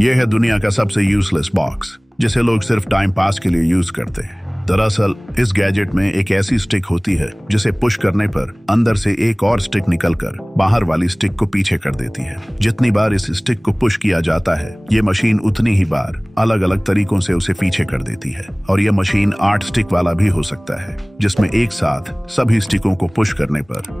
यह है दुनिया का सबसे यूजलेस बॉक्स जिसे लोग सिर्फ़ टाइम पास के लिए यूज़ करते हैं। दरअसल, इस गैजेट में एक ऐसी स्टिक होती है, जिसे पुश करने पर अंदर से एक और स्टिक निकलकर बाहर वाली स्टिक को पीछे कर देती है। जितनी बार इस स्टिक को पुश किया जाता है, ये मशीन उतनी ही बार अलग अलग तरीकों से उसे पीछे कर देती है। और यह मशीन आठ स्टिक वाला भी हो सकता है, जिसमें एक साथ सभी स्टिकों को पुश करने पर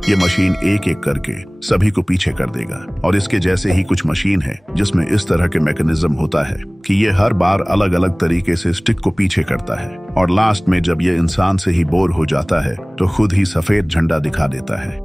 यह मशीन एक एक करके सभी को पीछे कर देगा। और इसके जैसे ही कुछ मशीन है, जिसमें इस तरह के मैकेनिज्म होता है कि ये हर बार अलग अलग तरीके से स्टिक को पीछे करता है। और लास्ट में जब ये इंसान से ही बोर हो जाता है तो खुद ही सफ़ेद झंडा दिखा देता है।